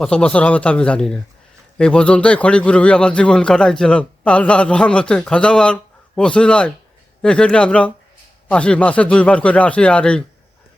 কত বছর হবে তা আমি জানি না। এই পর্যন্তই খড়ি গ্রুপে আমার জীবন কাটাইছিলাম। আল্লাহ রহমতে খাজাবার ওসিলায় এখানে আমরা আসি মাসে দুইবার করে আসি আর এই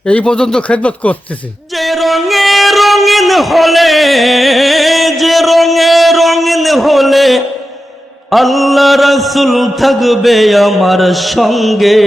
এই পর্যন্ত খেদমত করতেছি। যে রঙে রঙিন হলে যে রঙে রঙিন হলে আল্লাহ রাসুল থাকবে আমার সঙ্গে।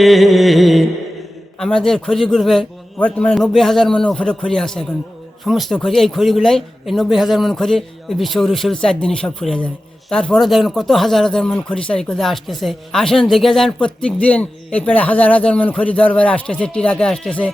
আমাদের খড়ি গ্রুপে বর্তমানে নব্বই হাজার মানে উপরে খড়ি আছে এখন। সমস্ত খড়ি, এই খড়িগুলাই এই নব্বই হাজার মন খড়ি বিশ্ব উরুষের চার দিনে সব ফুরিয়ে যাবে। তারপরে দেখেন কত হাজার হাজার মন খড়ি চারি করে আসতেছে। আসেন দেখে যান প্রত্যেক দিন এই পেড়ে হাজার হাজার মন খড়ি দরবারে আসতেছে, টিরাকে আসতেছে,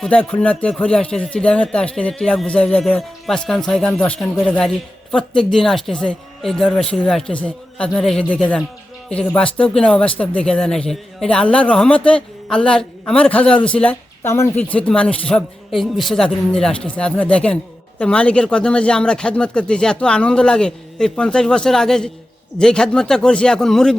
কোথায় খুলনাতে খড়ি আসতেছে চিরাঙেতে আসতেছে, টিরাক বুঝাই করে পাঁচ কান, ছয় কান, দশ করে গাড়ি প্রত্যেক দিন আসতেছে, এই দরবার শরীফে আসতেছে। আপনারা এসে দেখে যান। এটাকে বাস্তব কিনা অবাস্তব দেখে যান এসে। এটা আল্লাহর রহমতে, আল্লাহর, আমার খাজা রুসিলা তেমন কিছু মানুষ সব এই বিশ্ব জাতির মন্দিরে আসতেছে। আপনারা দেখেন তো মালিকের কদমে যে আমরা খেদমত করতেছি এত আনন্দ লাগে। এই পঞ্চাশ বছর আগে যে- খেদমতটা করছি এখন মুরব্বী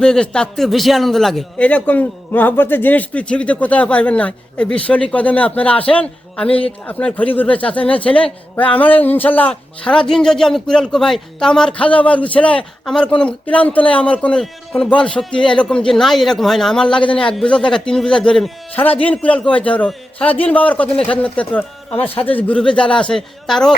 হয়ে গেছে, তার থেকে বেশি আনন্দ লাগে। এরকম মহব্বতের জিনিস পৃথিবীতে কোথাও পারবেন না। এই বিশ্বলি কদমে আপনারা আসেন আমি আপনার খড়ি চাচা মেয়ে ছেলে, ভাই আমার ইনশাল্লাহ সারাদিন যদি আমি কুড়াল কোভাই তা আমার খাজা বা ছেলে, আমার কোনো ক্লান্ত নেই, আমার কোনো কোনো বল শক্তি এরকম যে নাই, এরকম হয় না। আমার লাগে যেন এক বোঝা জায়গা তিন বোঝা ধরে সারাদিন কুড়াল কোভাইতে হলো। সারাদিন বাবার কদমে খেদমত করতে। আমার সাথে গ্রুপে যারা আছে, তারাও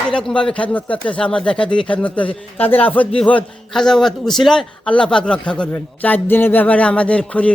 এরকমভাবে খেদমত করতেছে, আমার দেখা দেখি খেদমত করছে তাদের আফত বিপদ খাজাবাদ উসিলায় আল্লাহ পাক রক্ষা করবেন। চার দিনের ব্যাপারে আমাদের খড়ি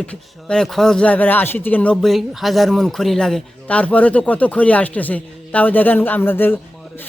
খরচ যায় প্রায় আশি থেকে নব্বই হাজার মন খড়ি লাগে। তারপরে তো কত খড়ি আসতেছে। তাও দেখেন আমাদের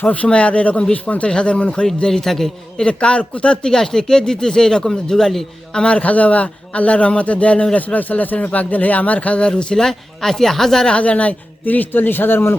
সবসময় আর এরকম বিশ, পঞ্চাশ হাজার মন খরিদ দেরি থাকে। এটা কার, কোথার থেকে আসছে? কে দিতেছে এরকম যুগালি? আমার খাজাবা আল্লাহর রহমতে দয়াল নবী রাসুল্লাহ সাল্লাহ সাল্লামের পাক দিল হয়ে আমার খাজা রুছিলায় আজকে হাজার হাজার নাই, তিরিশ, চল্লিশ হাজার মন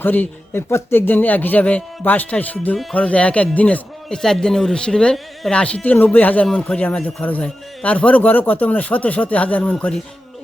এই প্রত্যেক দিন এক হিসাবে বাসটায় শুধু খরচ হয়, এক এক দিনে, এই চার দিনে উরুষ শরীফের প্রায় আশি থেকে নব্বই হাজার মন খরি আমাদের খরচ হয়। তারপরে ঘরে কত মানে শত শত হাজার মন খরি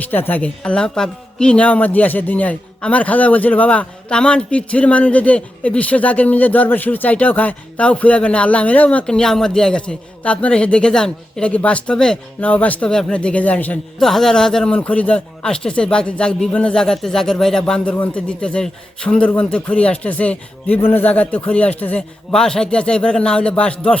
ইষ্টা থাকে। আল্লাহ পাক কি নেওয়ামত দিয়েছে দুনিয়ায়? আমার খাজা বলছিল, বাবা তামান পৃথিবীর মানুষ যদি এই বিশ্ব জাকের মিলে দরবার শুরু চাইটাও খায়, তাও ফুরাবে না। আল্লাহ মেরেও আমাকে নিয়ামত দিয়ে গেছে। তা আপনারা এসে দেখে যান, এটা কি বাস্তবে না অবাস্তবে আপনারা দেখে যান জানছেন তো হাজার হাজার মন খরিদ আসতেছে, বাকি বিভিন্ন জায়গাতে জাগের বাইরে বান্দরবনতে দিতেছে, সুন্দরবনতে খড়ি আসতেছে, বিভিন্ন জায়গাতে খড়ি আসতেছে, বাস আইতে আছে, এবারকার না হলে বাস, দশ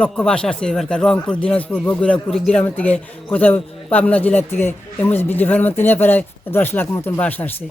লক্ষ বাস আসছে এবারকার, রংপুর, দিনাজপুর, বগুড়া, কুড়িগ্রামের থেকে, কোথাও পাবনা জেলার থেকে এমনি ডিপার্টমেন্ট নিয়ে প্রায় দশ লাখ মতন বাস আসছে।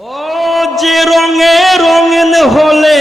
যে রঙে রঙিন হলে,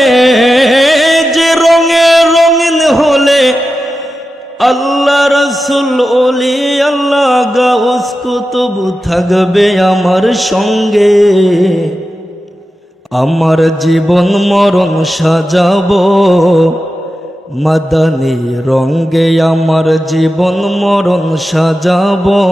যে রঙে রঙিন হলে, আল্লাহ রসুল আল্লাহ গাউস কুতুব থাকবে আমার সঙ্গে। আমার জীবন মরণ সাজাবো, মাদানি রঙ্গে আমার জীবন মরণ সাজাবো,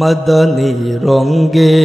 মাদানি রঙ্গে